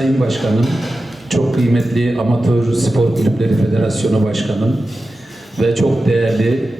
Sayın Başkanım, çok kıymetli Amatör Spor Kulüpleri Federasyonu Başkanım ve çok değerli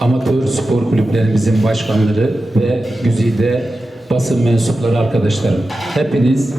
amatör spor kulüplerimizin başkanları ve güzide basın mensupları arkadaşlarım. Hepiniz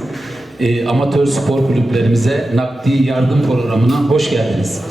e, amatör spor kulüplerimize nakdi yardım programına hoş geldiniz.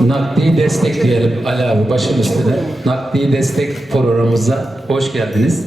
Nakdi destek diyelim Ali abi başım üstüne. Nakdi destek programımıza hoş geldiniz.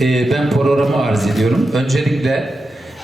Ee, ben programı arz ediyorum. Öncelikle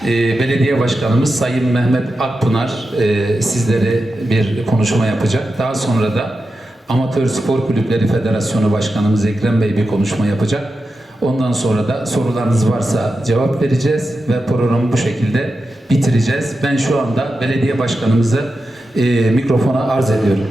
e, belediye başkanımız Sayın Mehmet Akpınar e, sizlere bir konuşma yapacak. Daha sonra da Amatör Spor Kulüpleri Federasyonu Başkanımız Ekrem Bey bir konuşma yapacak. Ondan sonra da sorularınız varsa cevap vereceğiz ve programı bu şekilde bitireceğiz. Ben şu anda belediye başkanımızı e, mikrofona arz ediyorum.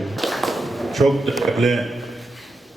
Çok değerli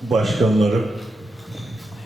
başkanlarım,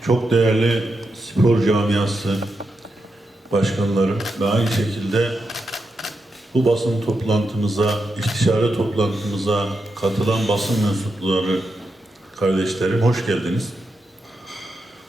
çok değerli spor camiası başkanlarım ve aynı şekilde bu basın toplantımıza, istişare toplantımıza katılan basın mensupları kardeşlerim hoş geldiniz.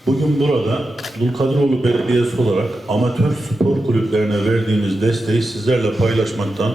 Bugün burada Dulkadiroğlu Belediyesi olarak amatör spor kulüplerine verdiğimiz desteği sizlerle paylaşmaktan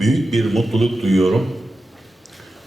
büyük bir mutluluk duyuyorum.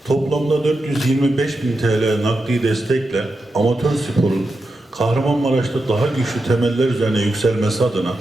Toplamda 425 bin TL nakdi destekle amatör sporun Kahramanmaraş'ta daha güçlü temeller üzerine yükselmesi adına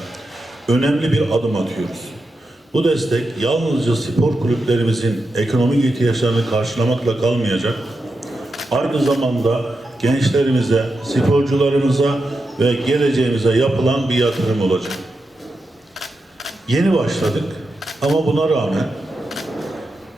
önemli bir adım atıyoruz. Bu destek yalnızca spor kulüplerimizin ekonomik ihtiyaçlarını karşılamakla kalmayacak, aynı zamanda gençlerimize, sporcularımıza ve geleceğimize yapılan bir yatırım olacak. Yeni başladık ama buna rağmen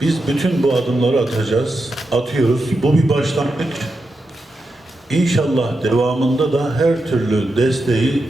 biz bütün bu adımları atacağız, atıyoruz. Bu bir başlangıç. İnşallah devamında da her türlü desteği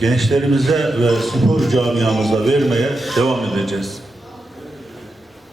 gençlerimize ve spor camiamıza vermeye devam edeceğiz.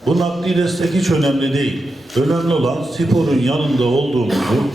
Bu nakdi destek hiç önemli değil. Önemli olan sporun yanında olduğumuzu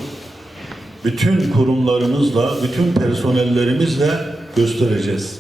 bütün kurumlarımızla, bütün personellerimizle göstereceğiz.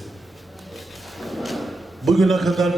Bugüne kadar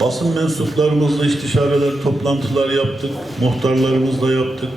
basın mensuplarımızla istişareler, toplantılar yaptık, muhtarlarımızla yaptık,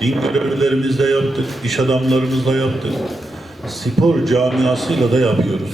din görevlilerimizle yaptık, iş adamlarımızla yaptık. Spor camiasıyla da yapıyoruz.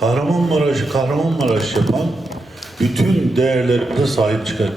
Kahramanmaraş'ı Kahramanmaraş yapan bütün değerlerimize sahip çıkarız.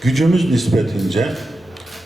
Gücümüz nispetince,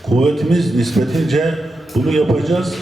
kuvvetimiz nispetince bunu yapacağız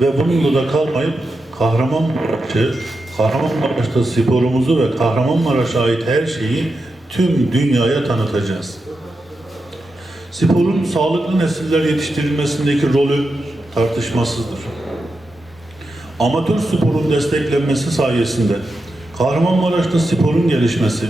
ve bununla da kalmayıp Kahramanmaraş'ı, Kahramanmaraş'ta sporumuzu ve Kahramanmaraş'a ait her şeyi tüm dünyaya tanıtacağız. Sporun sağlıklı nesiller yetiştirilmesindeki rolü tartışmasızdır. Amatör sporun desteklenmesi sayesinde Kahramanmaraş'ta sporun gelişmesi,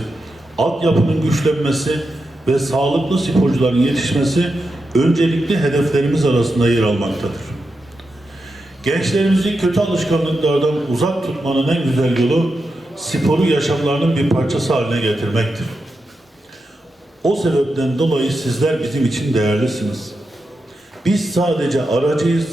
altyapının güçlenmesi ve sağlıklı sporcuların yetişmesi öncelikli hedeflerimiz arasında yer almaktadır. Gençlerimizi kötü alışkanlıklardan uzak tutmanın en güzel yolu sporu yaşamlarının bir parçası haline getirmektir. O sebepten dolayı sizler bizim için değerlisiniz. Biz sadece aracıyız,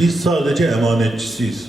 biz sadece emanetçisiyiz.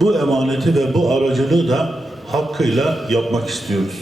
Bu emaneti ve bu aracılığı da hakkıyla yapmak istiyoruz.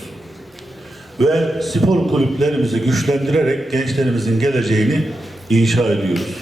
Ve spor kulüplerimizi güçlendirerek gençlerimizin geleceğini inşa ediyoruz.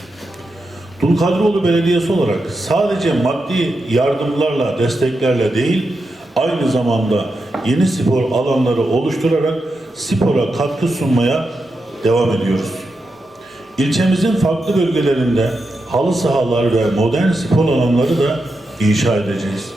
Dulkadiroğlu Belediyesi olarak sadece maddi yardımlarla, desteklerle değil, aynı zamanda yeni spor alanları oluşturarak spora katkı sunmaya devam ediyoruz. İlçemizin farklı bölgelerinde halı sahalar ve modern spor alanları da inşa edeceğiz.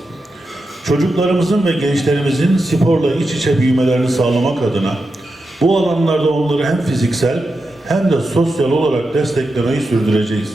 Çocuklarımızın ve gençlerimizin sporla iç içe büyümelerini sağlamak adına bu alanlarda onları hem fiziksel hem de sosyal olarak desteklemeyi sürdüreceğiz.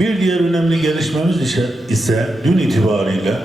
Bir diğer önemli gelişmemiz ise, ise dün itibariyle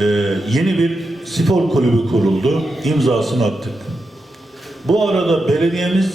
e, yeni bir spor kulübü kuruldu, imzasını attık. Bu arada belediyemiz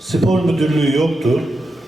spor müdürlüğü yoktu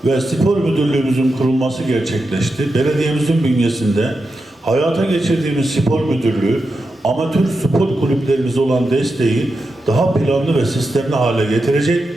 ve spor müdürlüğümüzün kurulması gerçekleşti. Belediyemizin bünyesinde hayata geçirdiğimiz spor müdürlüğü amatör spor kulüplerimize olan desteği daha planlı ve sistemli hale getirecek.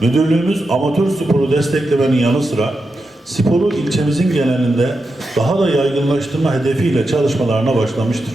Müdürlüğümüz amatör sporu desteklemenin yanı sıra sporu ilçemizin genelinde daha da yaygınlaştırma hedefiyle çalışmalarına başlamıştır.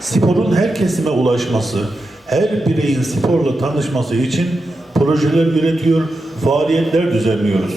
Sporun her kesime ulaşması, her bireyin sporla tanışması için projeler üretiyor, faaliyetler düzenliyoruz.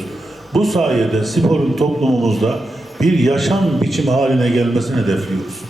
Bu sayede sporun toplumumuzda bir yaşam biçimi haline gelmesini hedefliyoruz.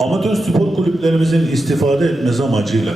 Amatör spor kulüplerimizin istifade etmesi amacıyla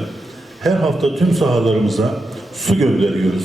her hafta tüm sahalarımıza su gönderiyoruz.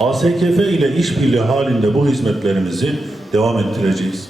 ASKF ile işbirliği halinde bu hizmetlerimizi devam ettireceğiz.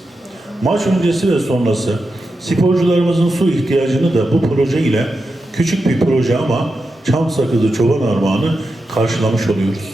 Maç öncesi ve sonrası sporcularımızın su ihtiyacını da bu proje ile küçük bir proje ama çam sakızı çoban armağanı karşılamış oluyoruz.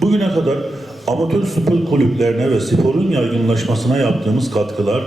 Bugüne kadar amatör spor kulüplerine ve sporun yaygınlaşmasına yaptığımız katkılar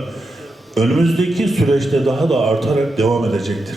önümüzdeki süreçte daha da artarak devam edecektir.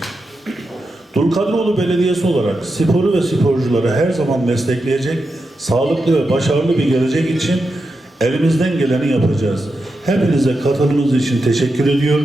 Dulkadroğlu Belediyesi olarak sporu ve sporcuları her zaman destekleyecek, sağlıklı ve başarılı bir gelecek için elimizden geleni yapacağız. Hepinize katılımınız için teşekkür ediyor.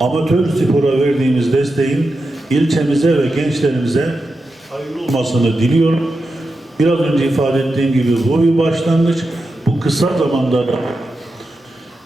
Amatör spora verdiğimiz desteğin ilçemize ve gençlerimize hayırlı olmasını diliyorum. Biraz önce ifade ettiğim gibi bu bir başlangıç. Bu kısa zamanda da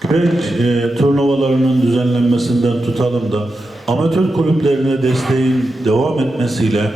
Kürek e, turnuvalarının düzenlenmesinden tutalım da amatör kulüplerine desteğin devam etmesiyle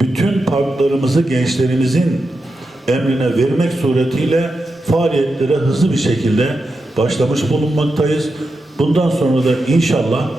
bütün parklarımızı gençlerimizin emrine vermek suretiyle faaliyetlere hızlı bir şekilde başlamış bulunmaktayız. Bundan sonra da inşallah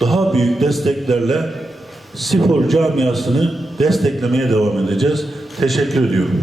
daha büyük desteklerle spor camiasını desteklemeye devam edeceğiz. Teşekkür ediyorum.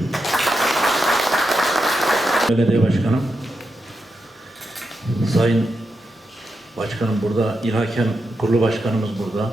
Belediye Başkanım, Sayın Başkanım burada, İlhakem Kurulu Başkanımız burada,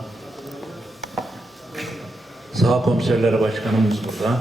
Saha Komiserleri Başkanımız burada,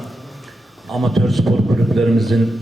amatör spor kulüplerimizin,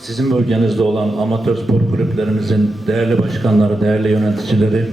sizin bölgenizde olan amatör spor kulüplerimizin değerli başkanları, değerli yöneticileri,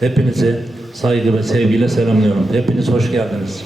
hepinizi saygı ve sevgiyle selamlıyorum. Hepiniz hoş geldiniz.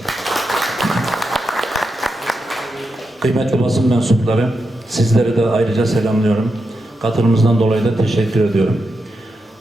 Kıymetli basın mensupları, sizleri de ayrıca selamlıyorum. Katılımınızdan dolayı da teşekkür ediyorum.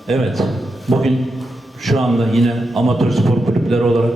Evet, bugün şu anda yine amatör spor kulüpleri olarak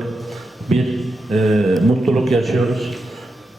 bir e, mutluluk yaşıyoruz.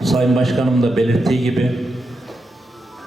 Sayın Başkanım da belirttiği gibi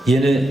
yeni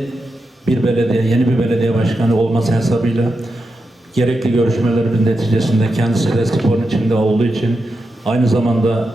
bir belediye, yeni bir belediye başkanı olması hesabıyla gerekli görüşmelerin neticesinde kendisi de sporun içinde olduğu için aynı zamanda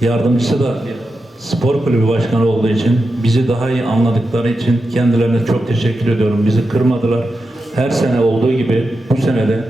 yardımcısı da bir spor kulübü başkanı olduğu için bizi daha iyi anladıkları için kendilerine çok teşekkür ediyorum. Bizi kırmadılar. Her sene olduğu gibi bu sene de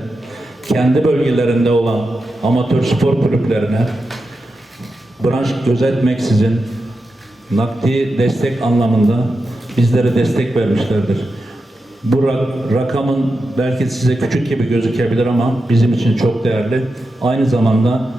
kendi bölgelerinde olan amatör spor kulüplerine branş gözetmeksizin nakdi destek anlamında bizlere destek vermişlerdir. Bu ra- rakamın belki size küçük gibi gözükebilir ama bizim için çok değerli. Aynı zamanda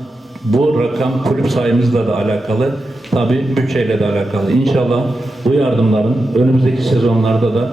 bu rakam kulüp sayımızla da alakalı. Tabi bütçeyle de alakalı. İnşallah bu yardımların önümüzdeki sezonlarda da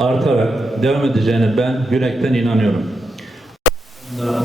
artarak devam edeceğine ben yürekten inanıyorum.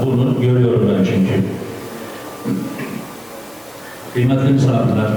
Bunu görüyorum ben çünkü. Kıymetli misafirler,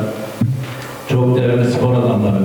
çok değerli spor adamları,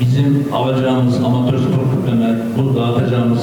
bizim alacağımız amatör spor kulübüne bu dağıtacağımız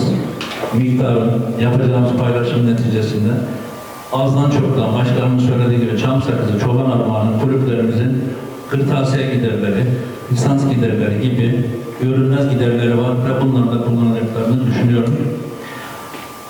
miktarın, yapacağımız paylaşım neticesinde azdan çoktan başkanımın söylediği gibi çam sakızı, çoban armağanı kulüplerimizin kırtasiye giderleri, lisans giderleri gibi görünmez giderleri var ve bunların da kullanılacaklarını düşünüyorum.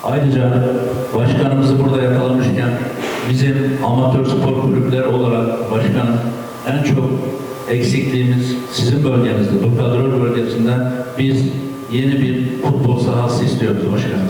Ayrıca başkanımızı burada yakalamışken bizim amatör spor kulüpleri olarak başkanım en çok eksikliğimiz sizin bölgenizde, Dukadrol bölgesinden biz yeni bir futbol sahası istiyoruz başkanım.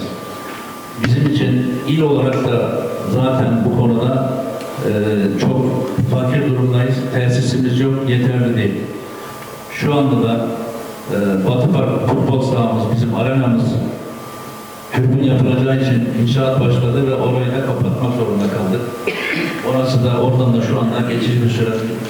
Bizim için il olarak da zaten bu konuda e, çok fakir durumdayız. Tesisimiz yok, yeterli değil. Şu anda da e, Batı Park futbol sahamız, bizim arenamız Türbün yapılacağı için inşaat başladı ve orayı da kapatmak zorunda kaldık. Orası da oradan da şu anda geçici bir süre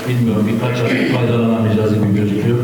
bilmiyorum birkaç ay faydalanamayacağız gibi gözüküyor.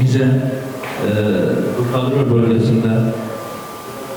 Bize e, kadro bölgesinde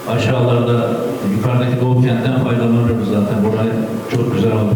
aşağılarda yukarıdaki Doğu kentten faydalanıyoruz zaten. Burayı çok güzel oldu.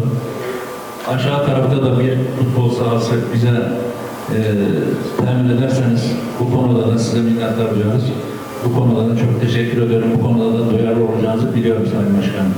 Aşağı tarafta da bir futbol sahası bize e, temin ederseniz bu konuda da size minnettar duyuyoruz. Bu konuda da çok teşekkür ediyorum. Bu konuda da duyarlı olacağınızı biliyorum Sayın Başkanım.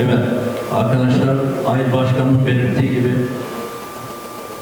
Evet, arkadaşlar, Ayın Başkanımın belirttiği gibi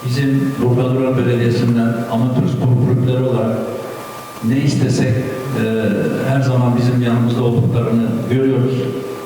bizim Burgaduran Belediyesi'nden amatör spor kulüpleri olarak ne istesek e, her zaman bizim yanımızda olduklarını görüyoruz.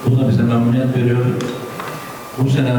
Bu da bize memnuniyet veriyor. Bu sene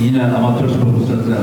yine amatör spor kurslarında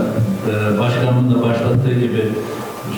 e, başkanımın da başlattığı gibi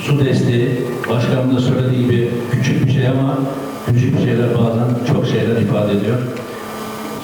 su desteği, başkanımın da söylediği gibi küçük bir şey ama küçük şeyler bazen çok şeyler ifade ediyor.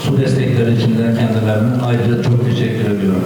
Su destekleri için de kendilerine ayrıca çok teşekkür ediyorum.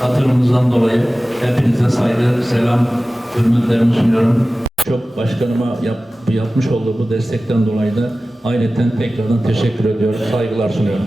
Hatırımızdan dolayı hepinize saygı, selam, hürmetlerimi sunuyorum. Çok başkanıma yap, yapmış olduğu bu destekten dolayı da aileten tekrardan teşekkür ediyorum, saygılar sunuyorum.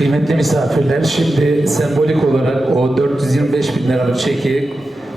Kıymetli misafirler, şimdi sembolik olarak o 425 bin liralık çeki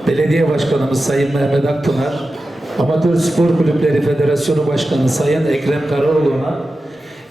Belediye Başkanımız Sayın Mehmet Akpınar, Amatör Spor Kulüpleri Federasyonu Başkanı Sayın Ekrem Karaoğlu'na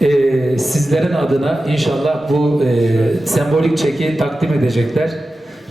e, sizlerin adına inşallah bu e, sembolik çeki takdim edecekler.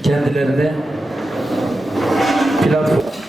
Kendilerine platform